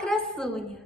красуня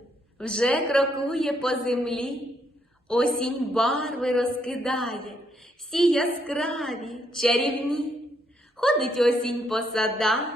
вже крокує по землі, осінь барви розкидає, всі яскраві, чарівні. Ходить осінь по садах,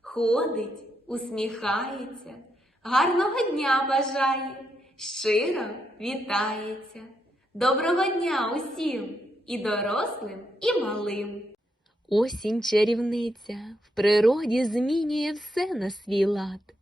ходить, усміхається, гарного дня бажає, щиро вітається. Доброго дня усім, і дорослим, і малим. Осінь чарівниця в природі змінює все на свій лад,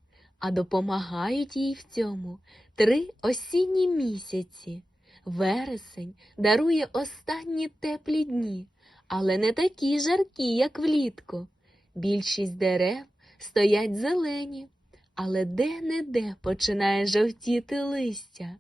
а допомагають їй в цьому три осінні місяці. Вересень дарує останні теплі дні, але не такі жаркі, як влітку. Більшість дерев стоять зелені, але де-не-де починає жовтіти листя.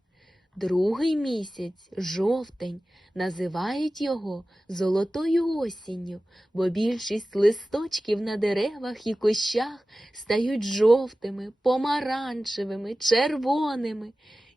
Другий місяць, жовтень, називають його золотою осінню, бо більшість листочків на деревах і кущах стають жовтими, помаранчевими, червоними.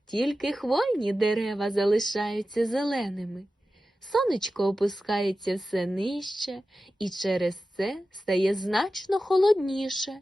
Тільки хвойні дерева залишаються зеленими. Сонечко опускається все нижче і через це стає значно холодніше.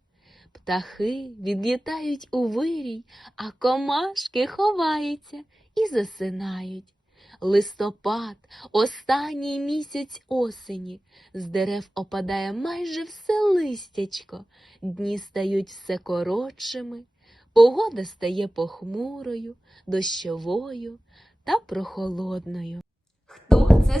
Птахи відлітають у вирій, а комашки ховаються і засинають. Листопад, останній місяць осені, з дерев опадає майже все листячко, дні стають все коротшими, погода стає похмурою, дощовою та прохолодною. Хто це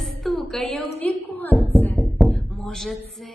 стукає у віконце? Може, це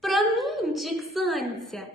промінчик сонця?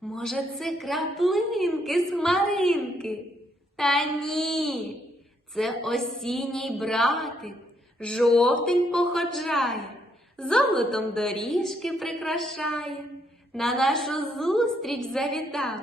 Може, це краплинки з хмаринки? Та ні, це осінній братик, жовтень походжає, золотом доріжки прикрашає, на нашу зустріч завітав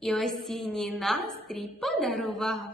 і осінній настрій подарував.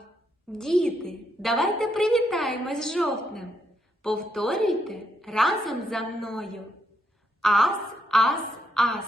Діти, давайте привітаємось жовтнем. Повторюйте разом за мною. Ас, ас, ас.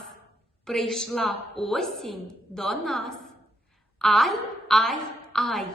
Прийшла осінь до нас. Ай, ай, ай,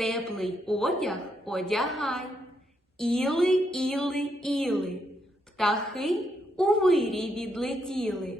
теплий одяг одягай. Іли, іли, іли, птахи у вирій відлетіли.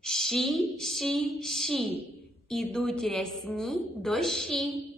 Щі, щі, щі, ідуть рясні дощі.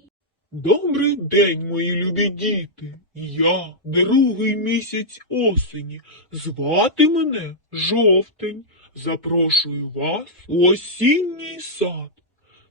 Добрий день, мої любі діти. Я другий місяць осені. Звати мене жовтень. Запрошую вас у осінній сад.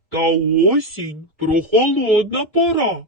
Та осінь прохолодна пора.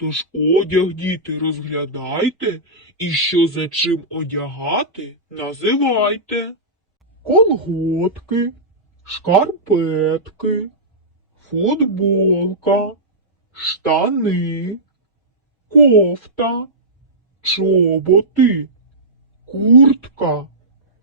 Тож одяг, діти, розглядайте, і що за чим одягати, називайте. Колготки, шкарпетки, футболка штани, кофта, чоботи, куртка,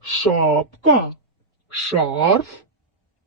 шапка, шарф,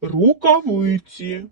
рукавиці.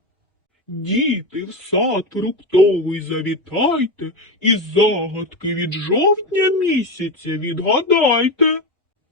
Діти, в сад фруктовий завітайте і загадки від жовтня місяця відгадайте.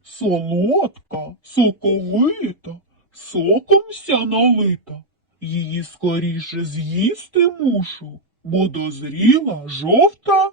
Солодка, соковита, соком вся налита. Її скоріше з'їсти мушу, бо дозріла жовта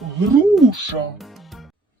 груша.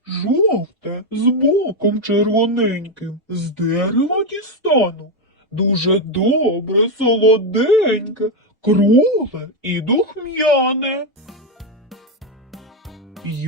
Жовте з боком червоненьким, з дерева дістану. Дуже добре, солоденьке, кругле і духмяне.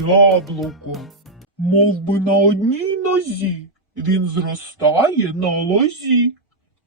Яблуко, мов би на одній нозі, він зростає на лозі.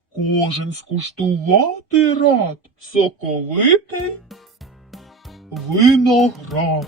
Кожен скуштувати рад, соковитий виноград.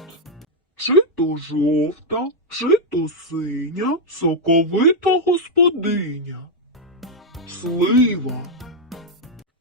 Чи то жовта, чи то синя, соковита господиня. Слива.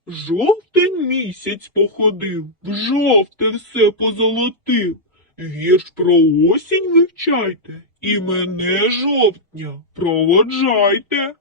Жовтень місяць походив, в жовте все позолотив. Вірш про осінь вивчайте, і мене жовтня проводжайте.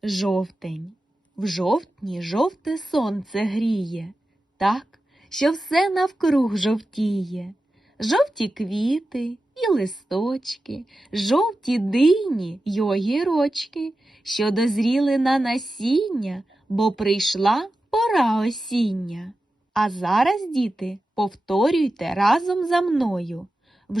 Жовтень. В жовтні жовте сонце гріє, так, що все навкруг жовтіє. Жовті квіти і листочки, жовті дині й огірочки, що дозріли на насіння, бо прийшла пора осіння. А зараз, діти, повторюйте разом за мною. В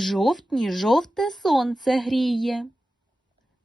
жовтні жовте сонце гріє.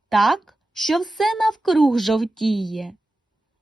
Так, що все навкруг жовтіє.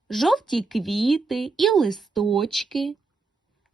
Жовті квіти і листочки,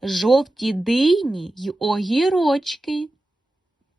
жовті дині й огірочки,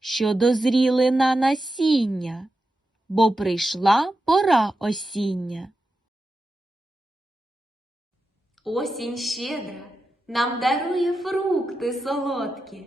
що дозріли на насіння, бо прийшла пора осіння. Осінь щедра нам дарує фрукти солодкі.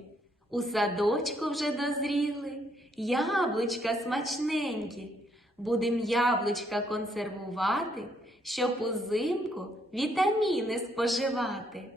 У садочку вже дозріли яблучка смачненькі. Будем яблучка консервувати, щоб узимку вітаміни споживати.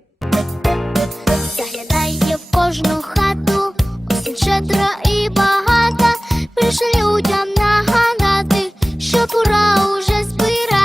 Заглядає в кожну хату, осінь щедра і багата, прийшли людям нагадати, що пора уже збирати.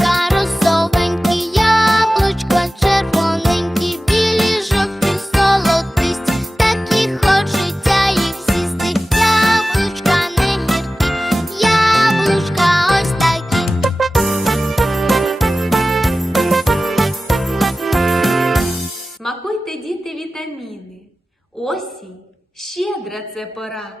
Щедра це пора.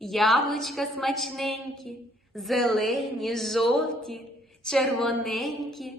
Яблучка смачненькі, зелені, жовті, червоненькі.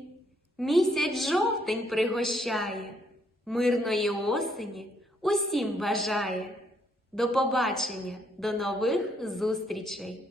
Місяць жовтень пригощає, мирної осені усім бажає. До побачення, до нових зустрічей!